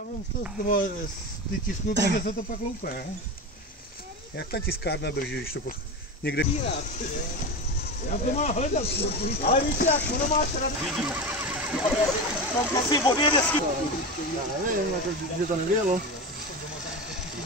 Tam to, ty tisknutí, že se to pak loupe. Jak ta tiskárna drží, když to pak někde... Já to má hledat. Ale víš jak, ono máš radu. Tam si odjede s tím. Já nevím, jako, že to nevělo.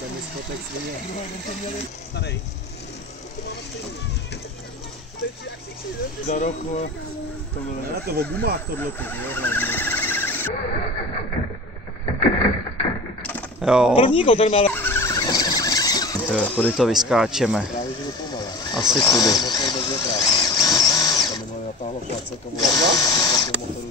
Ten mi spotek svině. Starý. Za rok to bylo. Ne, to o gumách tohle to, jo, První kotel má jo, kudy to vyskáčeme. Asi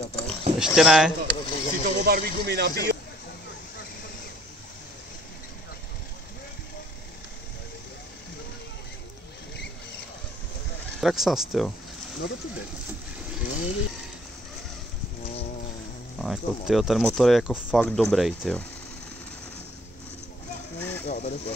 na to. Ještě ne. si to obarví gumy nabíjí. Traxas, jo. No to tudy. A jako, tyjo, ten motor je jako fakt dobrý, tyjo. Jo, tady to.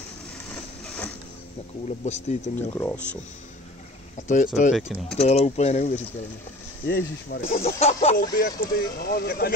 Takovouhle bostý to měl. Krásu. A to je, To to je pěkný. to je ale úplně neuvěřitelné. Ježíš. Klouby jakoby, jako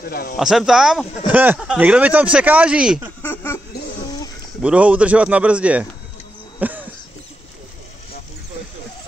teda, no. A jsem tam? Někdo mi tam překáží. Budu ho udržovat na brzdě.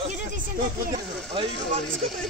Jedu ty sem taky.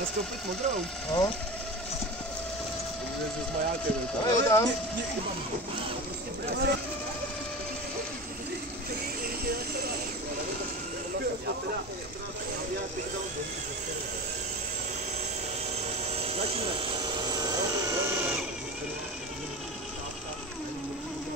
Nestopit modrou. No. Se zmajákem. Jo, tam.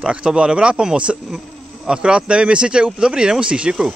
Tak to byla dobrá pomoc. Akorát nevím, jestli tě... up- Dobrý, nemusíš, děkuju.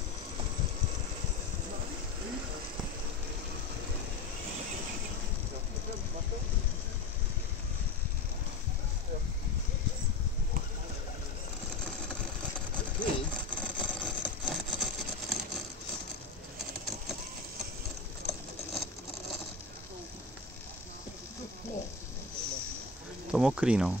Mokrý, no.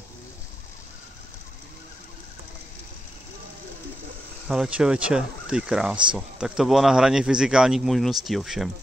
Ale čověče, ty kráso. Tak to bylo na hraně fyzikálních možností ovšem.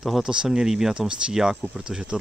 Tohle to se mně líbí na tom střídáku, protože to...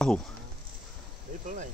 Ahu. Je plnej.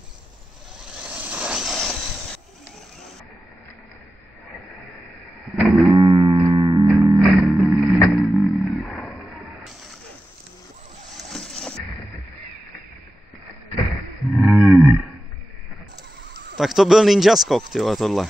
Tak to byl ninja skok, tyhle, tohle.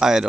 A je do.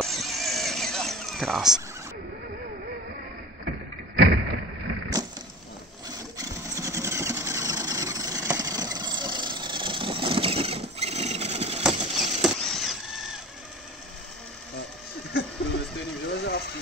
Stejným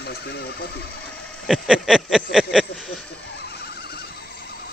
mají stejné lopaty.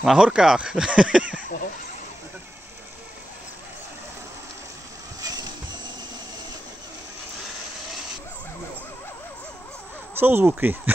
Na horkách. Jsou zvuky.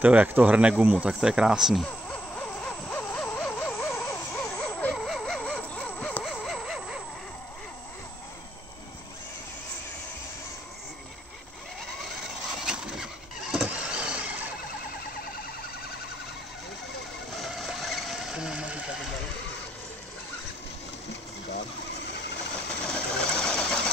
To jak to hrne gumu, tak to je krásný.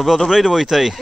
To byl dobrý dvojtej.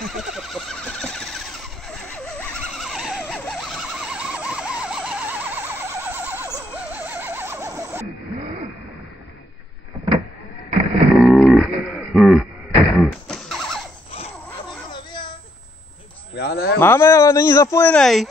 Máme, ale není zapojený.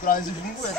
Právě, funguje.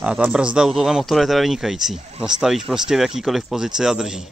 A ta brzda u tohle motoru je teda vynikající. Zastavíš prostě v jakýkoliv pozici a drží.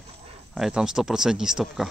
A je tam 100% stopka.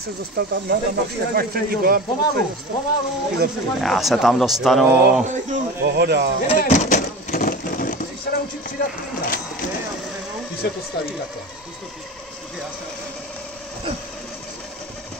Se dostal tam, no, tam máš, jak máš přední kola. Pomalu, Já se tam dostanu. Pohoda. Musíš se naučit přidat. Když se to staví takhle.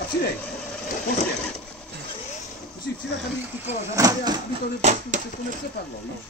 A přidej. Pozdě. Musíš přidat tady ty kola za aby to, ne- se to nepřepadlo, víš?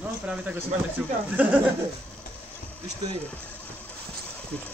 No právě takhle se máte třeba. Když to jde.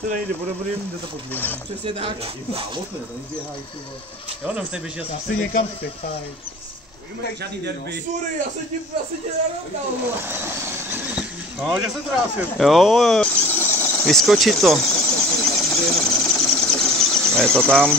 To nejde, bude dobrým, jde to podlí. Přesně tak. Jo, no už tady běží asi. Asi někam spěchaj. Žádný derby. Sorry, já se tím, já se nerovnal, vole. No, že se trásil. Jo, jo. vyskočí to. A je to tam.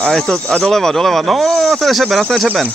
A je to, a doleva, doleva. No, na ten řeben, na ten řeben.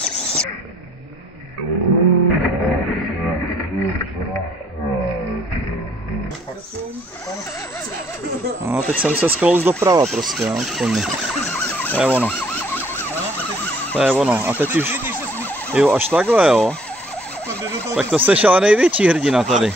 Teď jsem se sklouz doprava prostě, no. To je ono. To je ono. A teď už, jo, až takhle, jo. Tak to seš ale největší hrdina tady.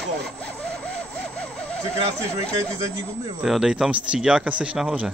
Ty jo, dej tam stříďák a seš nahoře.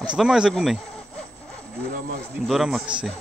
A co tam máš za gumy? Duramax Doramaxy.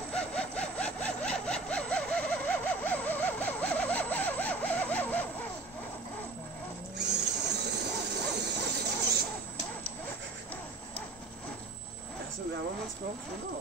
Já jsem, já mám moc no, no,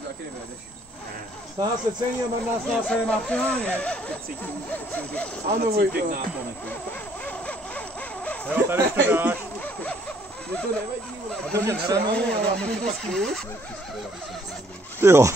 Ty taky nevědeš. Snaha se cení a snaha se nemá přehánět. Ano, Vojto. Jo, tady to dáš. Mě to nevadí. A to mě hranou, ale máme to pak Ty jo.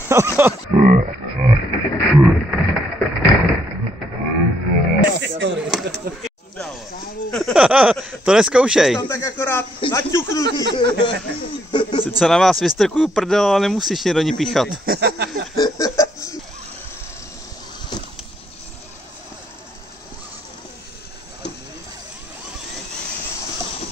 to neskoušej. tak akorát naťuknutí. Sice na vás vystrkuju prdel, ale nemusíš mě do ní píchat.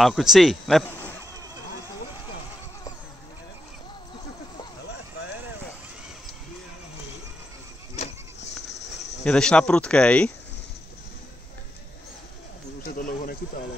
A kuci, ne... Jedeš na prudkej? Už se to dlouho nekutá, ale...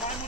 Mám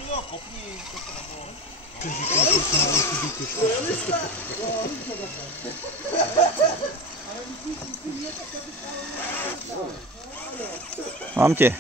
tě.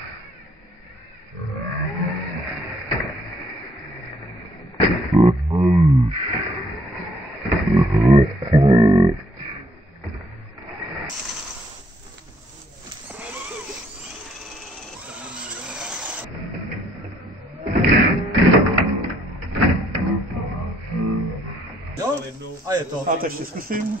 A to ještě zkusím.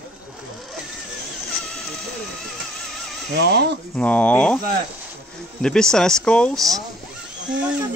No, No, kdyby se neskous,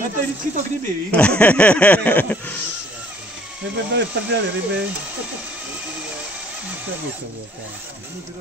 a to je vždycky to kdyby, víš? Kdyby byly prdeli ryby.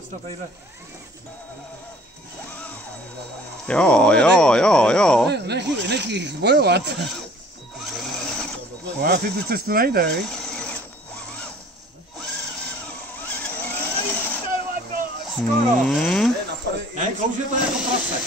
To tadyhle. jo, jo, jo, jo. Nech, nech jich bojovat. Ona si tu cestu najde, viď? Hmm, Ne, klouže to jako prase.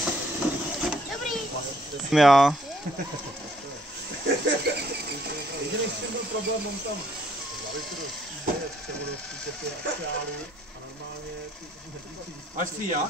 já. Až si já?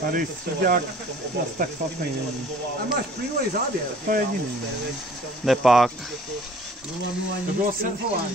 Tady středák nás tak fakt není. A máš plynulý záběr. To je jediný. Nepak.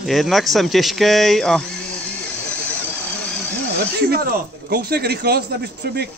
Jednak jsem těžkej a lepší mít kousek rychlost, abys přeběh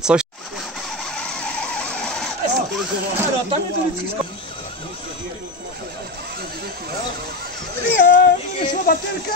což Ano, tam je to vždycky. Je, vyšla baterka.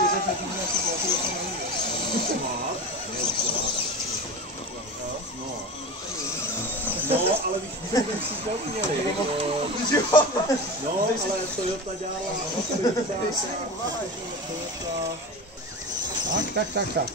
Tak, tak, tak, tak.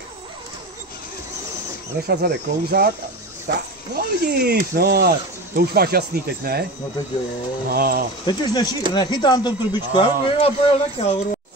Nechat zadek klouzat. Tak, no vidíš, no. To už máš jasný teď, ne? No teď jo. No. Teď už neši, nechytám tom trubičku, a já pojel takhle.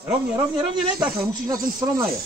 Rovně, rovně, rovně, ne takhle, musíš na ten strom najet.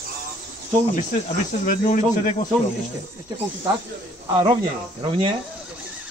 Souní, Aby se, aby se zvednul souní, předek stromu. ještě, ještě kousek tak. A rovně, rovně.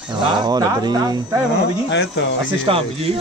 Tak, No, tak, dobrý. tak, to je ono, vidíš? A je to. A jsi tam, vidíš?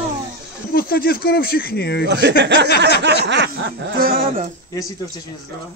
V podstatě skoro všichni. viď? Jestli to chceš něco znamená.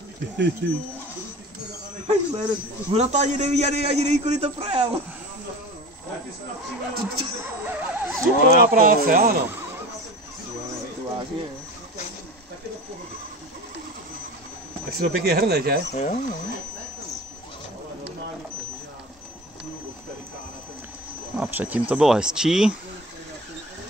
Ona to ani neví, ani, ani neví, kudy to projel. Super práce, ano. Tak si to pěkně hrne, že? A předtím to bylo hezčí.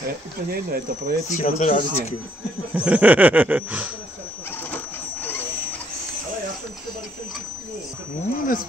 To je úplně jedno, je to projetý Na to vždycky.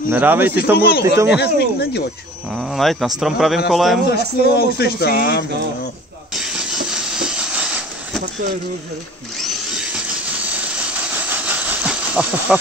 Nedávej ty tomu, ty tomu. No, najít na strom pravým kolem. A už jsi tam. No.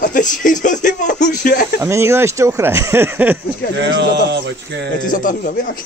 A teď jí to ty pomůže. A mě nikdo nešťouchne. Jo, počkej. Já ti zatáhnu na vyjáky.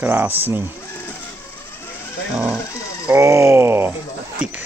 Krásný. No. Oh. Tik.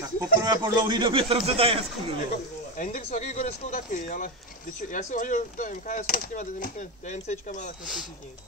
Tak poprvé po dlouhý době jsem se tady neskudl. Ender s Hagiko dneskou taky, ale když, já jsem hodil to MKS s těma těmi TNCčkama, ale jsem slyšíš nic.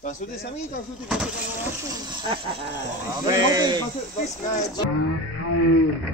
Tam jsou ty samý, tam jsou ty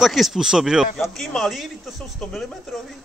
taky způsob, že jo? Jaký malý, to jsou 100 mm.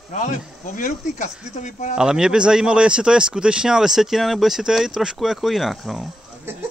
No ale v poměru k té kastli to vypadá... Ale mě by zajímalo, jestli to je skutečná desetina, nebo jestli to je i trošku jako jinak, no.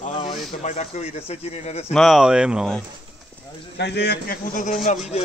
Ale oni to mají takový desetiny na desetiny. No já vím, no. Každý jak, jak mu to zrovna vyjde.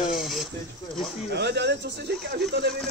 Ale Dane, co se říká, že to nevyjde?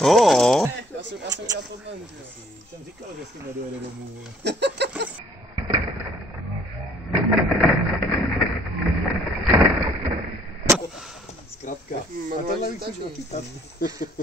Oh. Já jsem, já jsem, já tohle. A tohle bych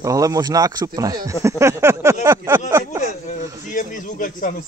Tohle možná křupne. Tohle eh, příjemný zvuk Lexanu.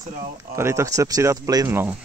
Tady to chce přidat plyn, no.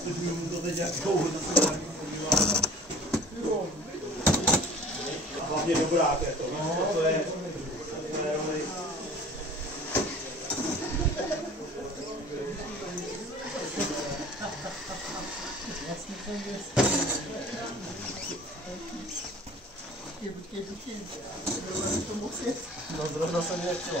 děti, nebudeme to muset. No zrovna se mi nechtělo.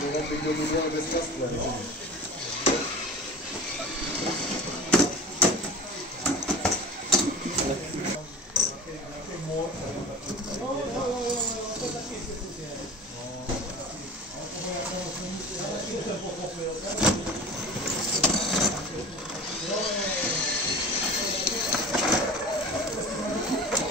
Nevím, kdo by měl dneska skvělý.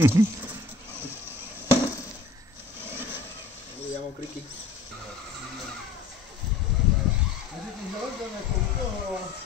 Já mám kliky.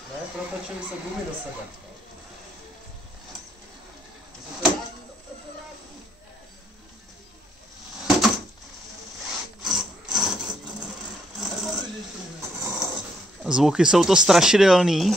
Ne, protočili se gumy do sebe. Zvuky jsou to strašidelný.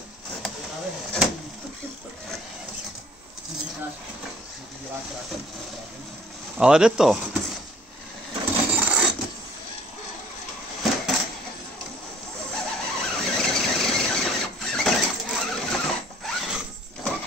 Ale jde to.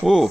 Uh.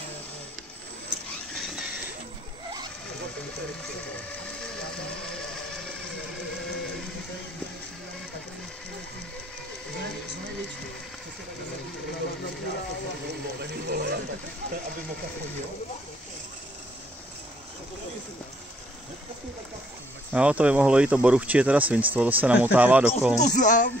Jo, to by mohlo jít, to boruvčí je teda svinstvo, to se namotává do kol. To znám.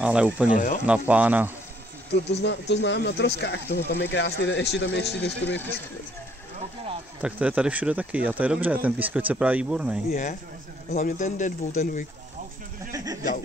Ale úplně na pána. To, to, zná, to znám na troskách, toho tam je krásný, ještě tam je ještě ten pískot. Tak to je tady všude taky a to je dobře, ten pískoč se právě výborný. Je. Hlavně ten Deadpool, ten dvoj. Dal.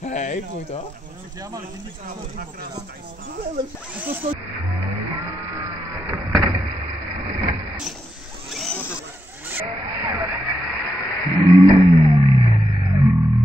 Hej, pojď to.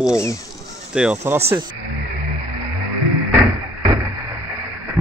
Wow. Ty jo, to asi...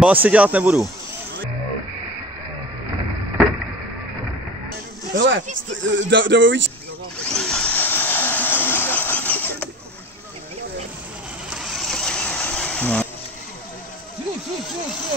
To asi dělat nebudu. Hele, Damovič.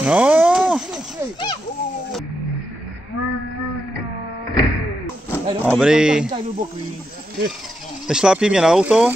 No. Dobrý. Nešlápí mě na auto.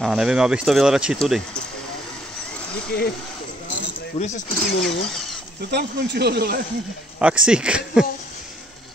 Já nevím, abych to vyl radši tudy. Kudy se skutí dolů? To tam skončilo dole. Axík.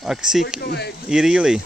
Axík i rýly.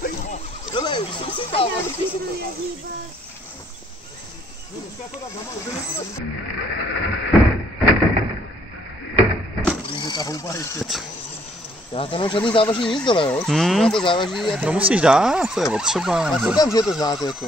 Já tam mám žádný závaží nic dole, jo? Hmm. Máte závaží a To musíš dát, to je potřeba. A co tam, že to znáte, jako?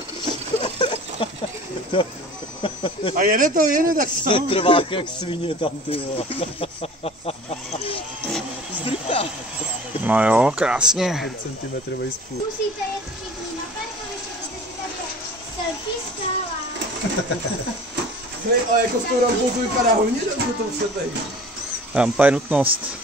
A jede to, jede tak sam. Trvá jak svině tam, ty vole. No jo, krásně. Centimetrový spůl. Musíte jet všichni na parkoviště, protože tady je selfie skala. Hej, ale jako s tou rampou to vypadá hodně dobře to se tady. Rampa je nutnost.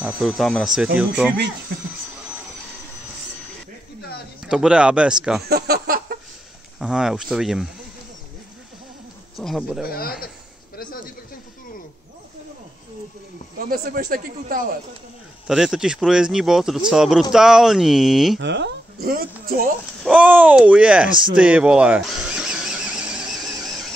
Já půjdu tam na světýlko. být. To bude ABS. -ka. Aha, já už to vidím. Tohle bude ono. 50% futuru. Tam se budeš taky kutávat. Tady je totiž průjezdní bod, docela brutální. Co? Oh, yes, ty vole.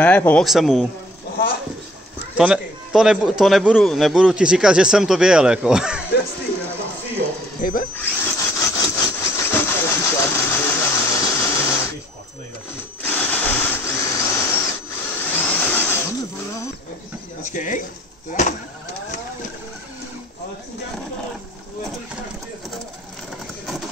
Ne, pomohl jsem mu. To, ne, to, nebu, to nebudu, nebudu ti říkat, že jsem to věděl, jako. Hejbe? Počkej.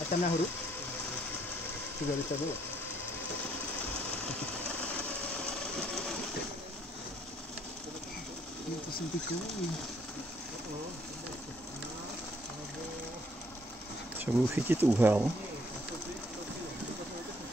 A tam nahoru? Ty byli to bylo. To jsem ty kovy. Potřebuju chytit úhel.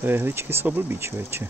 To jehličky jsou blbý, člověče.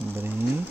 Dobrý.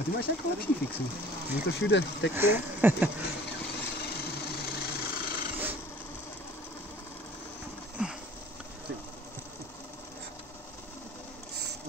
A ty máš jako lepší fixu. Je to všude teklo.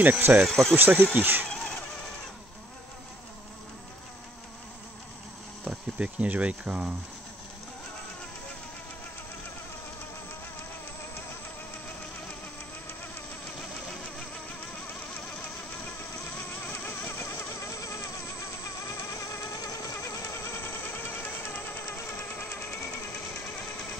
Jinek přejet, pak už se chytíš. Taky pěkně žvejká.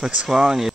Tak schválně.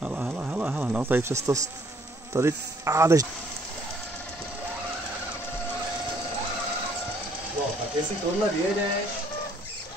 Hele, hele, hele, hele, no tady přesto, s- tady, a jdeš, No, tak jestli tohle vyjedeš,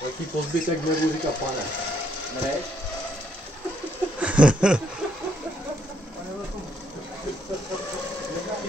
tak ti po zbytek nebudu říkat pane. Jdeš?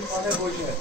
Pane bože.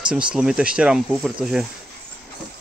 musím slumit ještě rampu, protože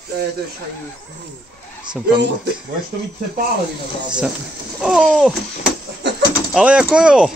To je to šajný. Jsem tam, Budeš to mít přepálený na záběr. jsem, oh, ale jako jo,